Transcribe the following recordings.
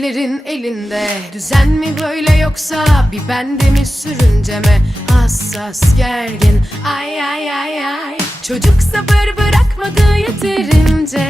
gecelerin elinde Düzen mi böyle yoksa bir bende mi sürünceme Hassas gergin ay ay ay ay. Çocuk sabır bırakmadı yeterince.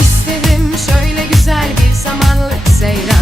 İstedim şöyle güzel bir samanlık seyran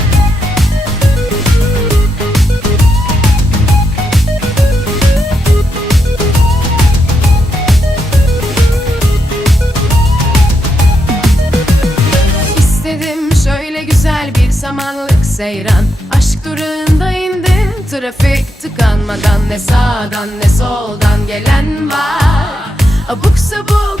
samanlık seyran. Aşk durağında indim trafik tıkanmadan Ne sağdan ne soldan gelen var. Abuk sabuk